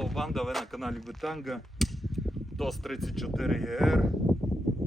Hello банда, ви на каналі Бетанга. ТОС 34 ЄР,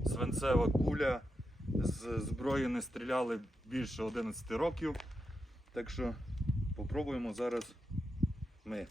свинцева куля. З зброї не стріляли більше 11 років. Так що попробуємо зараз ми.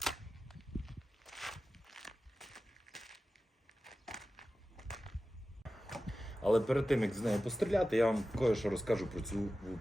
Але перед тим як з нею постріляти, я вам кое-що розкажу про цю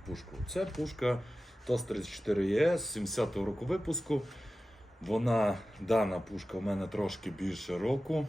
пушку. Це пушка ТОС 34 ЄС 70-го року випуску. Вона, дана пушка, у мене трошки більше року.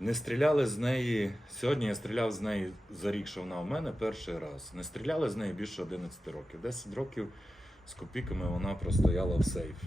Не стріляли з неї. Сьогодні я стріляв з неї за рік, що вона у мене перший раз. Не стріляли з неї більше 11 років. 10 років з копійками вона простояла в сейфі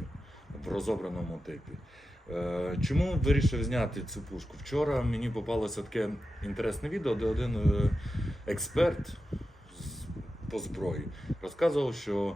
в розобраному типі. Е, Чому вирішив зняти цю пушку? Вчора мені попалося таке інтересне відео, де один е, експерт по зброї розказував, що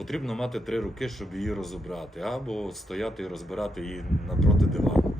потрібно мати три руки, щоб її розібрати, або стояти і розбирати її напроти дивану.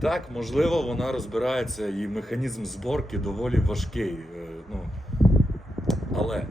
Так, можливо, вона розбирається і механізм зборки доволі важкий. е, Ну, але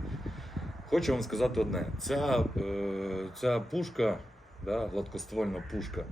хочу вам сказати одне: ця, е, ця пушка, да, гладкоствольна пушка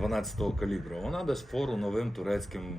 12-го калібру, вона дасть фору новим турецьким,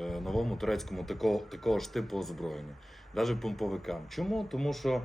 е, новому турецькому такого, такого ж типу озброєння, навіть помповикам. Чому? Тому що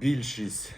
більшість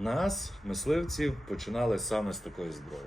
нас, мисливців, починали саме з такої зброї.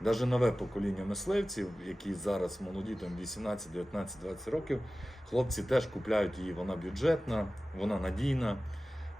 Навіть нове покоління мисливців, які зараз молоді, там 18, 19, 20 років, хлопці теж купляють її. Вона бюджетна, вона надійна,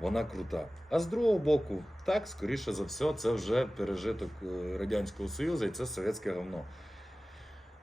вона крута. А з другого боку, так, скоріше за все, це вже пережиток е, Радянського Союзу і це совєтське говно.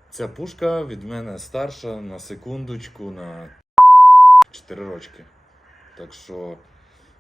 Ця пушка від мене старша на секундочку, на 4 рочки. Так що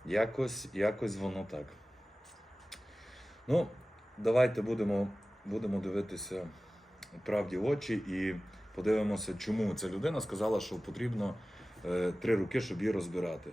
якось, якось воно так. Ну, давайте будемо, будемо дивитися правді в очі і подивимося, чому ця людина сказала, що потрібно е, три руки, щоб її розбирати.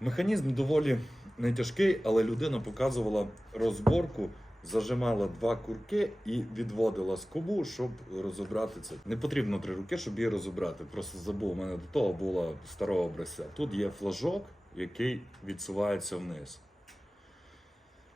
Механізм доволі не тяжкий, але людина показувала розборку, зажимала два курки і відводила скобу, щоб розібрати це. Не потрібно три руки, щоб її розібрати. Просто забув, у мене до того була старого образця. Тут є флажок, який відсувається вниз.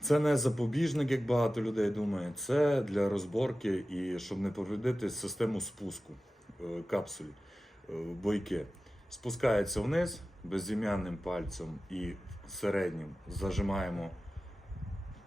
Це не запобіжник, як багато людей думає. Це для розборки і щоб не повредити систему спуску е, капсуль е, бойки. Спускається вниз безім'янним пальцем і середнім зажимаємо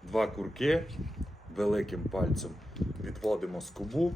два курки великим пальцем, відводимо скобу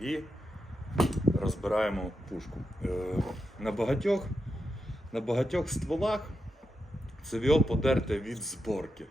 і розбираємо пушку. Е, На багатьох, на багатьох стволах ЦВО подерте від зборки,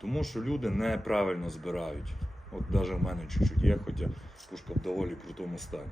тому що люди неправильно збирають. От навіть в мене чуть-чуть є, хоча пушка в доволі крутому стані.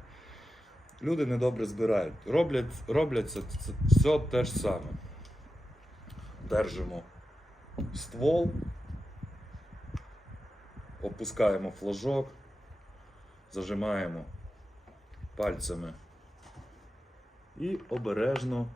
Люди недобре збирають. Роблять, роблять це, це все те ж саме. Держимо ствол, опускаємо флажок, зажимаємо пальцями і обережно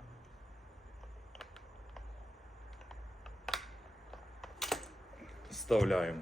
вставляємо.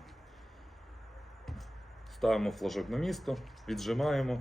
Ставимо флажок на місто, віджимаємо.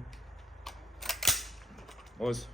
Ось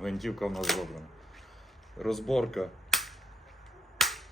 гвинтівка в нас зроблена. Розборка.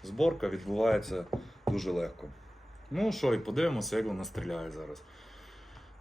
Зборка відбувається дуже легко. Ну що, і подивимося, як вона стріляє зараз.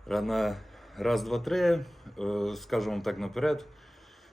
Ра- на Раз, два, три. Е, Скажу вам так наперед.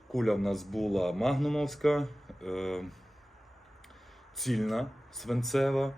Куля в нас була магнумовська, е, цільна, свинцева,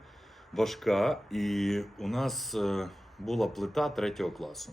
важка. І у нас е, була плита третього класу.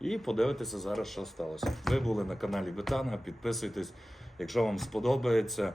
І подивитися зараз, що сталося. Ви були на каналі Бетанга, підписуйтесь. Якщо вам сподобається,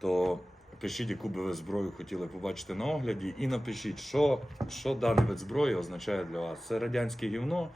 то пишіть, яку би ви зброю хотіли побачити на огляді, і напишіть, що, що даний вид зброї означає для вас. Це радянське гівно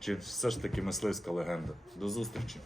чи все ж таки мисливська легенда. До зустрічі!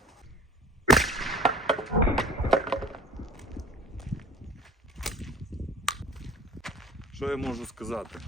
Що я можу сказати?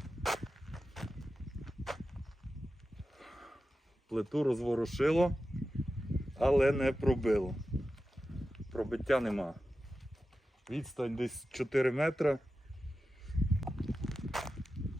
Плиту розворушило, але не пробило. Пробиття нема. Відстань десь 4 метри.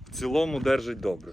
В цілому держить добре.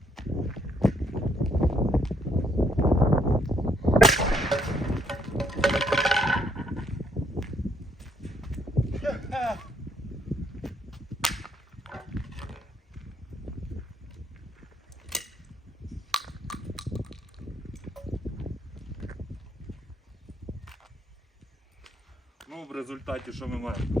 Ну, в результаті що ми маємо?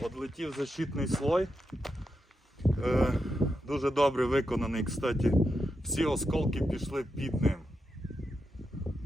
Одлетів защитний слой. Е, Дуже добре виконаний, кстати, всі осколки пішли під ним.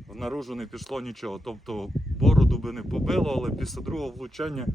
внаружу не пішло нічого. Тобто бороду би не побило, але після другого влучання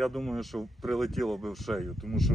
я думаю, що прилетіло би в шею, тому що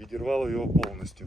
відірвало його повністю.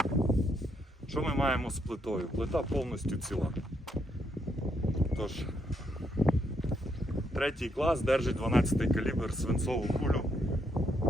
Що ми маємо з плитою? Плита повністю ціла. Тож, третій клас держить 12 калібр свинцову кулю.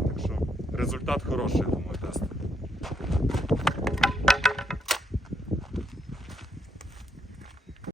Так що результат хороший, думаю, тест.